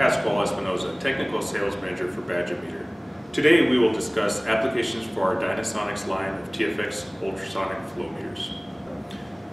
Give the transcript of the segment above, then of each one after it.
Pascual Espinoza, Technical Sales Manager for Badger-Meter. Today we will discuss applications for our Dynasonics line of TFX ultrasonic flow meters.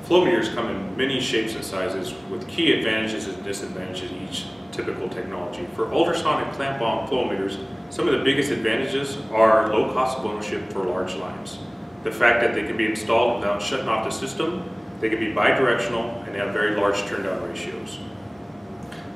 Flow meters come in many shapes and sizes with key advantages and disadvantages in each typical technology. For ultrasonic clamp-on flow meters, some of the biggest advantages are low cost of ownership for large lines. The fact that they can be installed without shutting off the system, they can be bidirectional, and have very large turn-down ratios.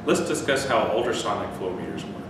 Let's discuss how ultrasonic flow meters work.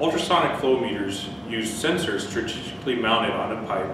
Ultrasonic flow meters use sensors strategically mounted on a pipe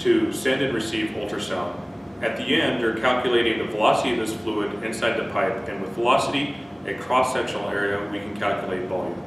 to send and receive ultrasound. At the end, they're calculating the velocity of this fluid inside the pipe, and with velocity, a cross-sectional area, we can calculate volume.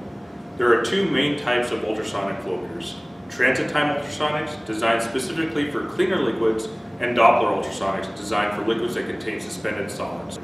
There are two main types of ultrasonic flow meters. Transit time ultrasonics, designed specifically for cleaner liquids, and Doppler ultrasonics, designed for liquids that contain suspended solids.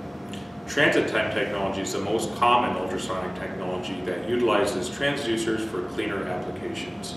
Transit time technology is the most common ultrasonic technology that utilizes transducers for cleaner applications.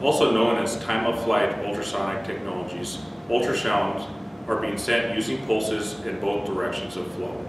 Also known as time-of-flight ultrasonic technologies, ultrasounds are being sent using pulses in both directions of flow.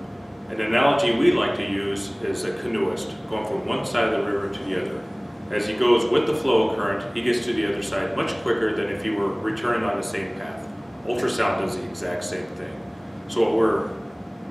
An analogy we like to use is a canoeist going from one side of the river to the other. As he goes with the flow current, he gets to the other side much quicker than if he were returning on the same path. Ultrasound does the exact same thing. So what we're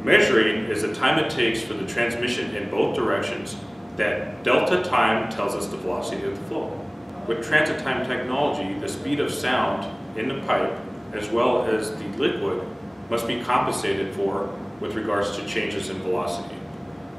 measuring is the time it takes for the transmission in both directions. That delta time tells us the velocity of the flow. With transit time technology, the speed of sound in the pipe as well as the liquid must be compensated for with regards to changes in velocity.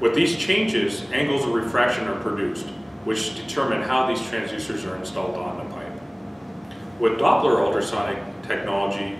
With these changes, angles of refraction are produced, which determine how these transducers are installed on the pipe. With Doppler ultrasonic technology,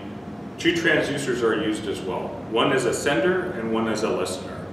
two transducers are used as well. One is a sender and one is a listener.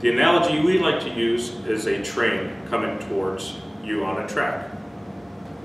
The analogy we like to use is a train coming towards you on a track.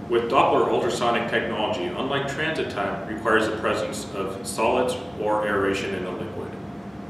With Doppler ultrasonic technology, unlike transit time, requires the presence of solids or aeration in the liquid.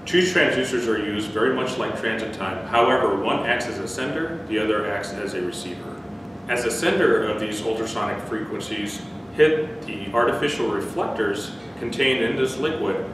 Two transducers are used very much like transit time. However, one acts as a sender, the other acts as a receiver. As a sender of these ultrasonic frequencies hit the artificial reflectors contained in this liquid,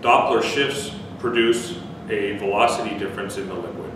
Doppler shifts produce a velocity difference in the liquid.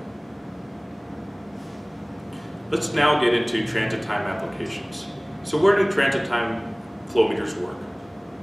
Let's now get into transit time applications. So where do transit time flow meters work?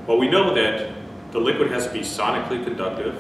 Well, we know that the liquid has to be sonically conductive,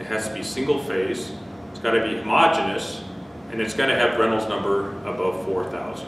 it has to be single phase, it's got to be homogeneous, and it's got to have Reynolds number above 4,000.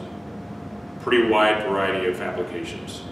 Pretty wide variety of applications.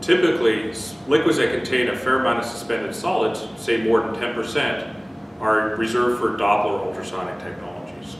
Typically, liquids that contain a fair amount of suspended solids, say more than 10%, are reserved for Doppler ultrasonic technologies.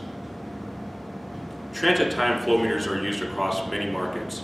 Transit time flow meters are used across many markets,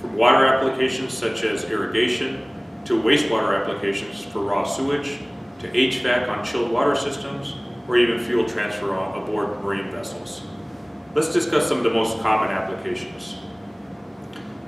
from water applications such as irrigation, to wastewater applications for raw sewage, to HVAC on chilled water systems, or even fuel transfer on aboard marine vessels. Let's discuss some of the most common applications.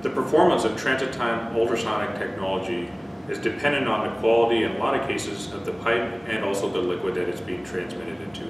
The performance of transit time ultrasonic technology is dependent on the quality in a lot of cases of the pipe and also the liquid that it's being transmitted into.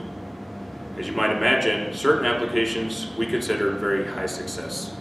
As you might imagine, certain applications we consider very high success.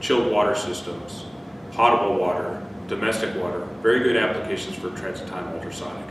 Chilled water systems, potable water, domestic water, very good applications for transit time ultrasonic.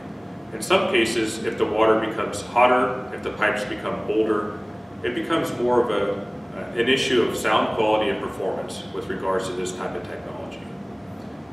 In some cases, if the water becomes hotter, if the pipes become older, it becomes more of a, Uh, an issue of sound quality and performance with regards to this type of technology.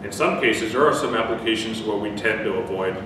In some cases, there are some applications where we tend to avoid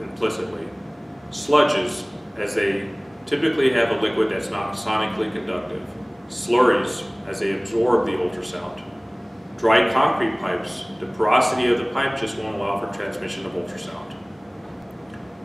implicitly. Sludges, as they typically have a liquid that's not sonically conductive. Slurries, as they absorb the ultrasound. Dry concrete pipes, the porosity of the pipe just won't allow for transmission of ultrasound.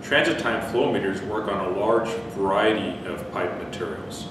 Transit time flow meters work on a large variety of pipe materials.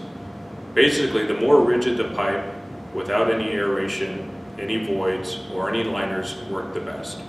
Basically, the more rigid the pipe, without any aeration, any voids, or any liners work the best.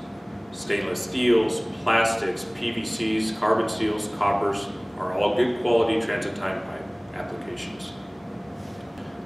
Stainless steels, plastics, PVCs, carbon steels, coppers are all good quality transit time pipe applications.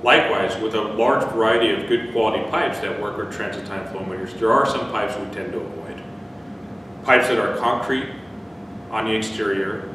Likewise, with a large variety of good quality pipes that work with transit time flow meters, there are some pipes we tend to avoid. Pipes that are concrete on the exterior,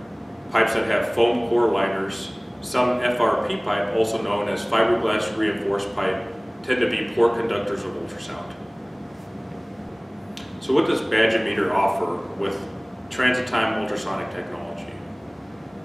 pipes that have foam core liners, some FRP pipe, also known as fiberglass reinforced pipe, tend to be poor conductors of ultrasound. So what does Badger-Meter offer with transit time ultrasonic technology?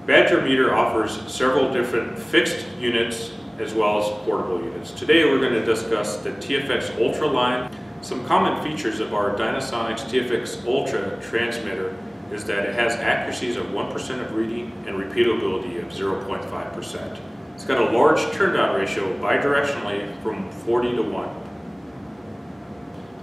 Badger-Meter offers several different fixed units as well as portable units. Today we're going to discuss the TFX Ultra line. Some common features of our Dynasonics TFX Ultra transmitter is that it has accuracies of 1% of reading and repeatability of 0.5%. It's got a large turndown ratio bidirectionally from 40 to 1.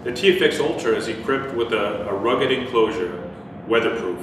The TFX Ultra is equipped with a, a rugged enclosure, weatherproof.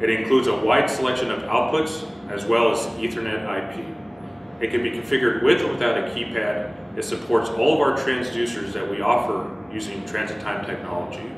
It includes a wide selection of outputs as well as Ethernet IP. It can be configured with or without a keypad. It supports all of our transducers that we offer using transit time technology.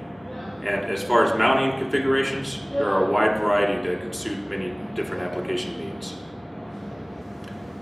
And as far as mounting configurations, there are a wide variety that can suit many different application needs.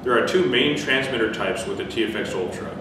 There are two main transmitter types with the TFX Ultra.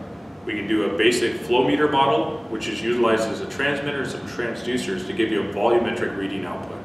We can do a basic flow meter model, which is utilized as a transmitter and some transducers to give you a volumetric reading output.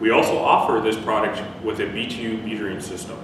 We also offer this product with a BTU metering system,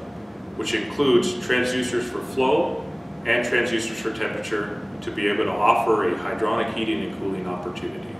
which includes transducers for flow and transducers for temperature to be able to offer a hydronic heating and cooling opportunity.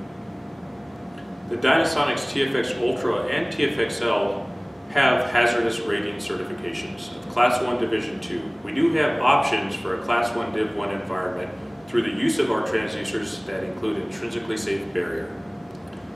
The Dynasonics TFX Ultra and TFXL have hazardous rating certifications of Class 1 Division 2. We do have options for a Class 1 Div 1 environment through the use of our transducers that include intrinsically safe barrier.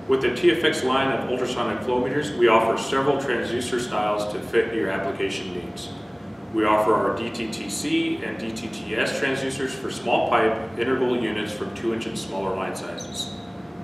With the TFX line of ultrasonic flow meters, we offer several transducer styles to fit your application needs. We offer our DTTC and DTTS transducers for small pipe integral units from 2 inch and smaller line sizes.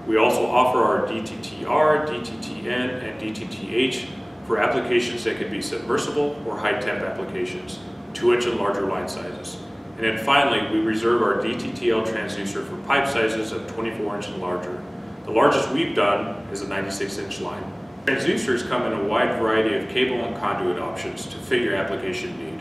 We also offer our DTTR, DTTN, and DTTH for applications that could be submersible or high temp applications, 2 inch and larger line sizes. And then finally, we reserve our DTTL transducer for pipe sizes of 24 inch and larger. The largest we've done is a 96 inch line. Transducers come in a wide variety of cable and conduit options to fit your application need.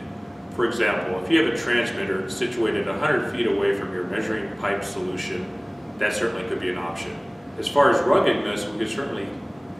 For example, if you have a transmitter situated 100 feet away from your measuring pipe solution, that certainly could be an option. As far as ruggedness, we could certainly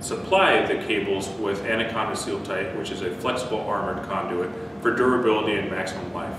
supply the cables with Anaconda Sealtite, which is a flexible armored conduit for durability and maximum life.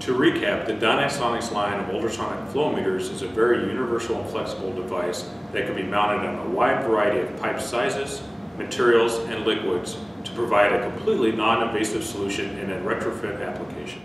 To recap, the Dynasonics line of ultrasonic flow meters is a very universal and flexible device that can be mounted on a wide variety of pipe sizes, materials, and liquids to provide a completely non-invasive solution in a retrofit application.